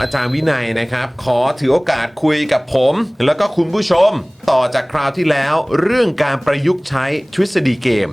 อาจารย์วินัยนะครับ ขอถือโอกาสคุยกับผม แล้วก็คุณผู้ชม ต่อจากคราวที่แล้วเรื่องการประยุกต์ใช้ทฤษฎีเกม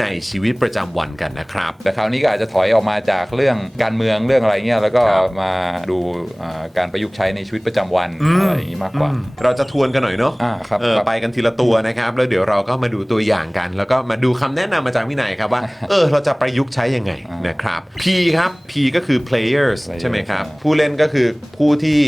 ในชีวิตประจำวันกันนะครับ แต่คราวนี้ก็อาจจะถอยออกมาจากเรื่องการเมืองเรื่องอะไรเงี้ยแล้วก็ครับมาดูอ่าการประยุกต์ใช้ในชีวิตประจำวันอะไรอย่างนี้มากกว่า เราจะทวนกันหน่อยเนาะอ่าครับเออครับ ไปกันทีละตัวนะครับ แล้วเดี๋ยวเราก็มาดูตัวอย่างกัน แล้วก็มาดูคำแนะนำอาจารย์วินัยครับว่า เออเราจะประยุกต์ใช้ยังไงนะครับ P ครับ P ก็คือ players ใช่ไหมครับ ผู้เล่นก็คือผู้ที่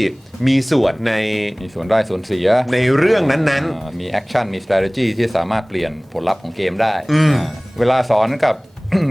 มีส่วนในมีส่วนได้ส่วนเสียในเรื่องนั้นอ่ามีแอคชั่นมี strategy ที่สามารถเปลี่ยนผลลัพธ์ของเกมได้อืมอ่าเวลาสอนกับ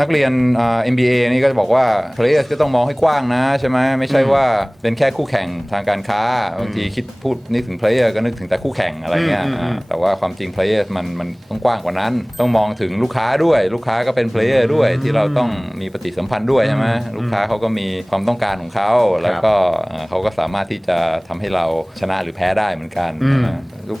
นักเรียนอ่า MBA นี่ก็จะบอกว่า players ก็ต้องมองให้กว้างนะใช่ไหมไม่ใช่ว่าเป็นแค่คู่แข่งทางการค้าบางทีคิดพูดนึกถึง player ก็นึกถึงแต่คู่แข่งอะไรเงี้ยอืมอืมอ่าแต่ว่าความจริง player มันมันต้องกว้างกว่านั้น ต้องมองถึงลูกค้าด้วย ลูกค้าก็เป็น player ด้วยที่เราต้องมีปฏิสัมพันธ์ด้วยใช่ไหมลูกค้าเขาก็มีความต้องการของเขาแล้วก็เอ่อเขาก็สามารถที่จะทำให้เราชนะหรือแพ้ได้เหมือนกันอืมอ่า ลูก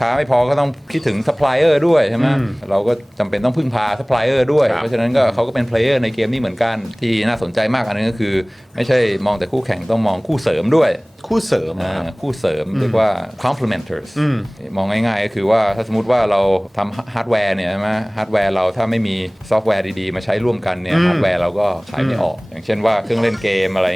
ค้าไม่พอก็ต้องคิดถึงซัพพลายเออร์ด้วยใช่ไหมอืมเราก็จำเป็นต้องพึ่งพาซัพพลายเออร์ด้วย ครับ เพราะฉะนั้นก็เขาก็เป็นเพลเยอร์ในเกมนี้เหมือนกันที่น่าสนใจมากอันนึงก็คือ ไม่ใช่มองแต่คู่แข่งต้องมองคู่เสริมด้วยๆ คู่เสริมอ่าครับคู่เสริมเรียกว่า complementers อืมมองง่ายๆ ก็คือว่าถ้าสมมติว่าเราทำฮาร์ดแวร์เนี่ยใช่ไหมฮาร์ดแวร์เราถ้าไม่มีซอฟต์แวร์ดีๆ มาใช้ร่วมกันเนี่ยอืมฮาร์ดแวร์เราก็ขายไม่ออก อย่างเช่นว่าเครื่องเล่นเกมอะไร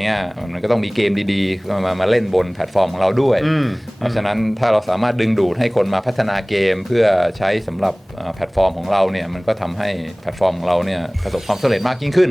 เงี้ยมันก็ต้องมีเกมดีๆ มามามาเล่นบนแพลตฟอร์มของเราด้วยอืมเพราะฉะนั้นถ้าเราสามารถดึงดูดให้คนมาพัฒนาเกม เพื่อใช้สำหรับเอ่อแพลตฟอร์มของเราเนี่ยมันก็ทำให้แพลตฟอร์มของเราเนี่ยประสบความสำเร็จมากยิ่งขึ้น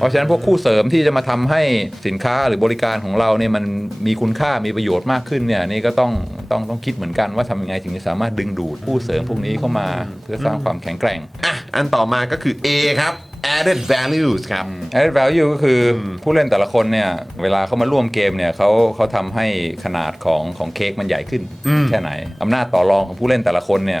เพราะฉะนั้นพวกคู่เสริมที่จะมาทำให้สินค้าหรือบริการของเราเนี่ยมันมีคุณค่ามีประโยชน์มากขึ้นเนี่ยนี่ก็ต้องต้องต้องคิดเหมือนกันว่าทำยังไงถึงจะสามารถดึงดูดคู่เสริมพวกนี้เข้ามา เพื่อสร้างความแข็งแกร่งอะอันต่อมาก็คือ A ครับ added values ครับ added value ก็คืออผู้เล่นแต่ละคนเนี่ย เวลาเขามาร่วมเกมเนี่ยเขาเขาทำให้ขนาดของของเค้กมันใหญ่ขึ้น แค่ไหนอำนาจต่อรองของผู้เล่นแต่ละคนเนี่ย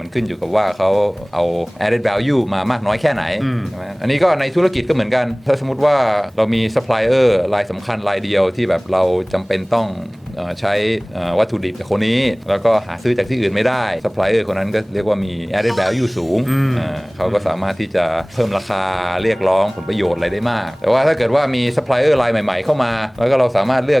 มันขึ้นอยู่กับว่าเขาเอา added value มามากน้อยแค่ไหนใช่ไหมอันนี้ก็ในธุรกิจก็เหมือนกัน ถ้าสมมติว่าเรามี supplier รายสำคัญรายเดียวที่แบบเราจำเป็นต้องเอ่อ ใช้เอ่อวัตถุดิบจากคนนี้ แล้วก็หาซื้อจากที่อื่นไม่ได้ supplier คนนั้นก็เรียกว่ามี added value สูงอ่าเขาก็สามารถที่จะเพิ่มราคาเรียกร้องผลประโยชน์อะไรได้มาก แต่ว่าถ้าเกิดว่ามี supplier รายใหม่ๆเข้ามา แล้วก็เราสามารถเลือ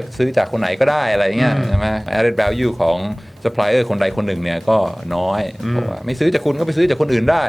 กซื้อจากคนไหนก็ได้อะไรเงี้ยใช่ไหม added value ของ supplier คนใดคนหนึ่งเนี่ยก็น้อยเพราะว่าไม่ซื้อจากคุณก็ไปซื้อจากคนอื่นได้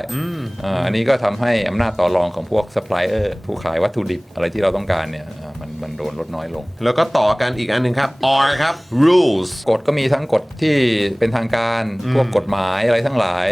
อ่าอันนี้ก็ทำให้อำนาจต่อรองของพวก supplier ผู้ขายวัตถุดิบอะไรที่เราต้องการเนี่ยอ่า มันมันโดนลดน้อยลง แล้วก็ต่อกันอีกอันหนึ่งครับ R ครับ rules กฎก็มีทั้งกฎที่เป็นทางการพวกกฎหมายอะไรทั้งหลาย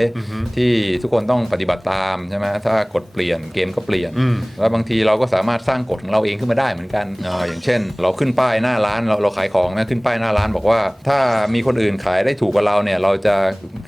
ที่ทุกคนต้องปฏิบัติตามใช่ไหมถ้ากฎเปลี่ยนเกมก็เปลี่ยนอืมแล้วบางทีเราก็สามารถสร้างกฎของเราเองขึ้นมาได้เหมือนกันอาอย่างเช่น เราขึ้นป้ายหน้าร้านเราเราขายของนะขึ้นป้ายหน้าร้านบอกว่า ถ้ามีคนอื่นขายได้ถูกกว่าเราเนี่ยเราจะ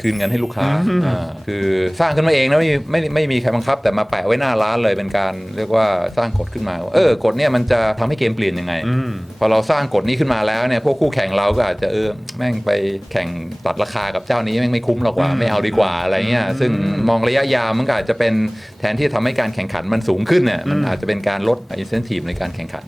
คืนเงินให้ลูกค้าอ่าคือสร้างขึ้นมาเองนะไม่มีไม่ไม่มีใครบังคับ แต่มาแปะไว้หน้าร้านเลยเป็นการเรียกว่าสร้างกฎขึ้นมาว่าเออกฎเนี่ยมันจะทำให้เกมเปลี่ยนยังไงอืมพอเราสร้างกฎนี้ขึ้นมาแล้วเนี่ยพวกคู่แข่งเราก็อาจจะเออแม่งไปแข่งตัดราคากับเจ้านี้แม่งไม่คุ้มหรอกว่าไม่เอาดีกว่าอะไรเงี้ยซึ่งมองระยะยาวมันก็อาจจะเป็นแทนที่จะทำให้การแข่งขันมันสูงขึ้นเนี่ยมันอาจจะเป็นการลด incentive ในการแข่งขัน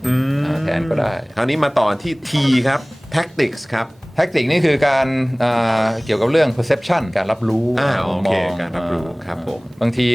อ่าแทนก็ได้คราวนี้มาต่อที่ T ครับ tactics ครับ แท็กติกนี่คือการอ่าเกี่ยวกับเรื่อง perception การรับรู้อ่าโอเคมงการรับรู้ครับผมบางที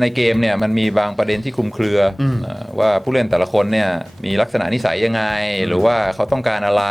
ในเกมเนี่ยมันมีบางประเด็นที่คลุมเครือออ่าว่าผู้เล่นแต่ละคนเนี่ยมีลักษณะนิสัยยังไง หรือว่าเขาต้องการอะไร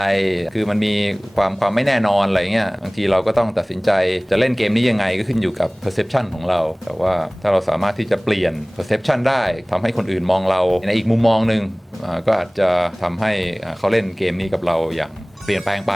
คือมันมีความความไม่แน่นอนอะไรเงี้ยบางทีเราก็ต้องตัดสินใจจะเล่นเกมนี้ยังไงก็ขึ้นอยู่กับ perception ของเรา แต่ว่าถ้าเราสามารถที่จะเปลี่ยน perception ได้ทำให้คนอื่นมองเราในอีกมุมมองหนึ่งอ่าก็อาจจะทำให้อ่าเขาเล่นเกมนี้กับเราอย่าง เปลี่ยนแปลงไป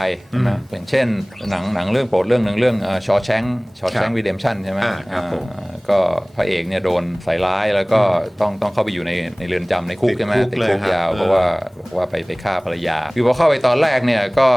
นะอย่างเช่นหนังหนังเรื่องโปรดเรื่องหนึ่งเรื่องชอแชงชอแชงรีเดมชันใช่ไหมอ่าครับผมอ่าก็พระเอกเนี่ยโดนใส่ร้ายแล้วก็ต้องต้องเข้าไปอยู่ในในเรือนจำในคุกติดใช่ไหมคุกติดเลยคุกครับยาวเออเพราะว่า บอกว่าไปไปฆ่าภรรยา คือพอเข้าไปตอนแรกเนี่ยก็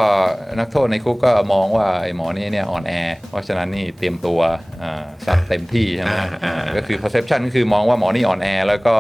นักโทษในคุกก็มองว่าไอ้หมอนี่เนี่ยอ่อนแอ เพราะฉะนั้นนี่เตรียมตัวอ่าสักเต็มที่ใช่ไหมอ่าอ่าอ่าก็คือ perception ก็คือมองว่าหมอนี่อ่อนแอ แล้วก็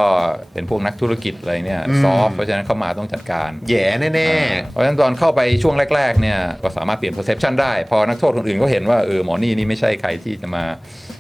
เป็นพวกนักธุรกิจอะไรเนี่ยซอฟเพราะฉะนั้นเข้ามาต้องจัดการแย่แน่เพราะฉะนั้นตอนเข้าไปช่วงแรกๆเนี่ยก็สามารถเปลี่ยน perception ได้ พอนักโทษคนอื่นก็เห็นว่าเออหมอนี่นี่ไม่ใช่ใครที่จะมา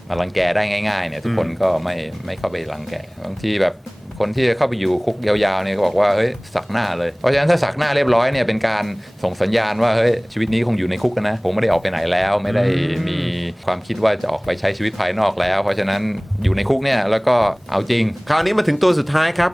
มารังแกได้ง่ายๆเนี่ยทุกคนก็ไม่ไม่เข้าไปรังแกบางทีแบบ คนที่จะเข้าไปอยู่คุกยาวๆเนี่ยก็บอกว่าเฮ้ยสักหน้าเลย เพราะฉะนั้นถ้าสักหน้าเรียบร้อยเนี่ยเป็นการส่งสัญญาณว่าเฮ้ยชีวิตนี้คงอยู่ในคุกกันนะผมไม่ได้ออกไปไหนแล้ว ไม่ได้มีความคิดว่าจะออกไปใช้ชีวิตภายนอกแล้ว เพราะฉะนั้นอยู่ในคุกเนี่ยแล้วก็เอาจริงๆคราวนี้มาถึงตัวสุดท้ายครับ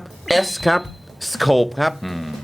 S ครับ scope ครับ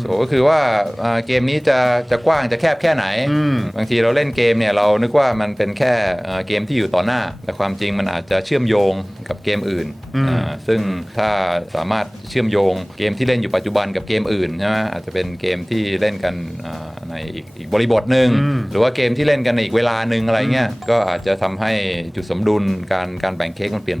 โจก็คือว่าอ่าเกมนี้จะจะกว้างจะแคบแค่ไหนอืมบางทีเราเล่นเกมเนี่ยเรานึกว่ามันเป็นแค่อ่าเกมที่อยู่ต่อหน้า แต่ความจริงมันอาจจะเชื่อมโยงกับเกมอื่นอืมอ่าซึ่งถ้าสามารถเชื่อมโยงเกมที่เล่นอยู่ปัจจุบันกับเกมอื่นใช่ไหมอาจจะเป็นเกมที่เล่นกันอ่าในอีกอีกบริบทหนึ่งอืมหรือว่าเกมที่เล่นกันในอีกเวลาหนึ่งอะไรเงี้ยก็อาจจะทำให้จุดสมดุลการการแบ่งเค้กมันเปลี่ยน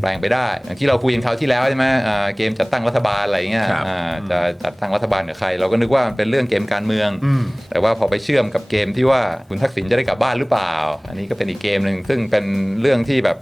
แปลงไปได้อย่างที่เราคุยกันคราวที่แล้วใช่ไหมอ่าเกมจัดตั้งรัฐบาลอะไรเงี้ยครับอ่าจะจัดตั้งรัฐบาลกับใครเราก็นึกว่ามันเป็นเรื่องเกมการเมืองอืมแต่ว่าพอไปเชื่อมกับเกมที่ว่าคุณทักษิณจะได้กลับบ้านหรือเปล่า อันนี้ก็เป็นอีกเกมหนึ่งซึ่งเป็นเรื่องที่แบบ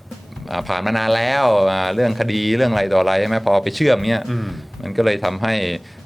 อ่าผ่านมานานแล้วอ่าเรื่องคดีเรื่องอะไรต่ออะไรใช่ไหมพอไปเชื่อมเนี้ยอืมมันก็เลยทำให้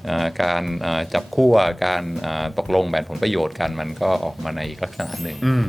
อ่าการอ่าจับคู่การอ่าตกลงแบ่งผลประโยชน์กันมันก็ออกมาในอีกลักษณะหนึ่งอืม